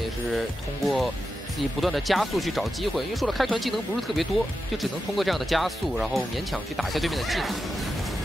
也是通过自己不断的加速去找机会，因为说了开团技能不是特别多，就只能通过这样的加速，然后勉强去打一下对面的技能。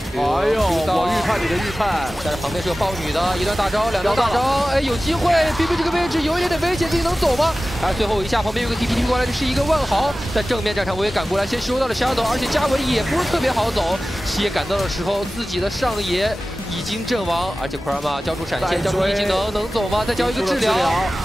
哎呦，我预判你的预判，但是旁边是个豹女的一段大招，两段大招，哎，有机会，B B 这个位置有一点点危险，自己能走吗？哎，最后一下旁边有个 T P T 过来的是一个万豪，在正面战场我也赶过来，先收到了 Shadow，而且嘉伟也不是特别好走，七爷赶到的时候，自己的上野。已经阵亡，而且库尔玛交出闪现，交出一技能，能走吗？再交一个治疗，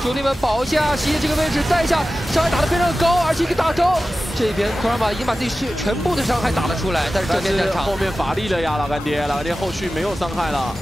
兄弟们保下，西这个位置带下，伤害打得非常高，而且一个大招，这边库尔玛已经把自己是全部的伤害打了出来，但是正面战场后面乏力了呀，老干爹，老干爹后续没有伤害了，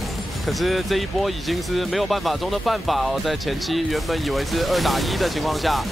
可是这一波已经是没有办法中的办法哦，在前期原本以为是二打一的情况下，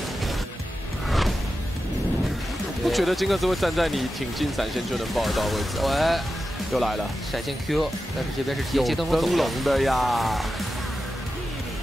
不觉得金克斯会站在你挺进闪现就能爆得到的位置？喂。又来了，闪现 Q，但是这边是有灯笼的呀。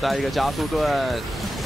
再一个加速盾，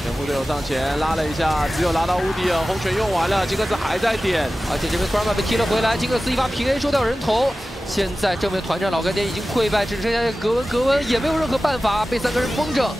全部队友上前拉了一下，只有拉到乌迪尔，红拳用完了，金克斯还在点，而且这边 Grandma 被踢了回来，金克斯一发平 A 收掉人头。现在正面团战老干爹已经溃败，只剩下格温，格温也没有任何办法，被三个人封着。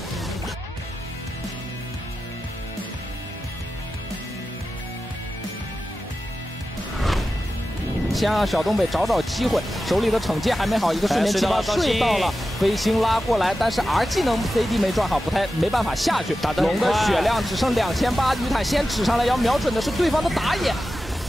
先让小东北找找机会，手里的惩戒还没好，一个睡眠气泡睡到了，飞星拉过来，但是 R 技能 CD 没转好，不太没办法下去。龙的血量只剩两千八，女坦先指上来要瞄准的是对方的打野。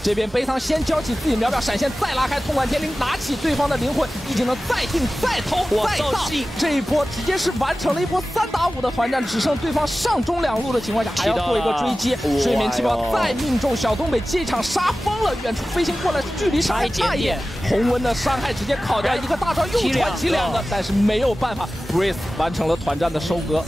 这边悲伤先交起自己秒表闪现，再拉开痛管天灵，拿起对方的灵魂，一技能再定再偷再大，这一波直接是完成了一波三打五的团战，只剩对方上中两路的情况下，还要做一个追击，睡眠气泡再命中，小东北这场杀疯了，远处飞行过来，距离伤害差一点，红温的伤害直接烤掉一个大招，又传起两个，但是没有办法，Breeze 完成了团战的收割。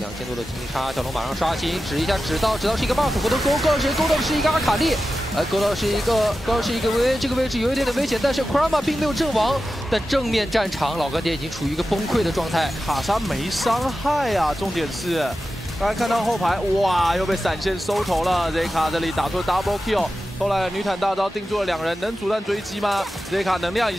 两千多的金叉，小龙马上刷新，指一下，指到，指到是一个 buff，回头勾勾到谁？勾到的是一个阿卡丽，哎，勾到是一个，勾到是一个 V，这个位置有一点点危险，但是 Krama 并没有阵亡，但正面战场老干爹已经处于一个崩溃的状态，卡莎没伤害啊，重点是，大家看到后排，哇，又被闪现收头了，Z 卡这里打出了 double kill，后来女坦大招定住了两人，能阻断追击吗？Z 卡能量已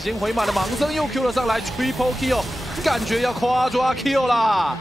经回满了，盲僧又 Q 了上来，triple kill，感觉要夸抓 kill 啦。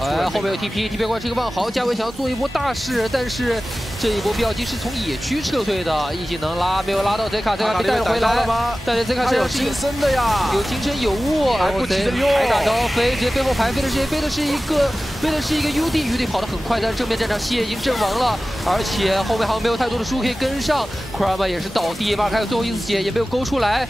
哎，后面有 TP，TP 过来是一个万豪，嘉伟想要做一波大事，但是这一波比较急，是从野区撤退的，一技能拉没有拉到 Z 卡，Z 卡被带了回来，但是 Z 卡是有金身的呀，有金身有物，还不急着用，还打招飞，直接背后排飞的是谁？飞的是一个，飞的是一个 UD，UD 跑得很快，但是正面战场西野已经阵亡了，而且后面好像没有太多的书可以跟上，Krama 也是倒地，马还有最后一次血也没有勾出来，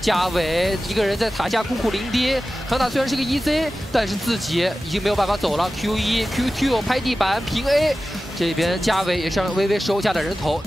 嘉伟一个人在塔下孤苦伶仃，康塔虽然是个 EZ，但是自己已经没有办法走了，Q 一。Q2 拍地板平 A，这边嘉伟也是微微收下的人头。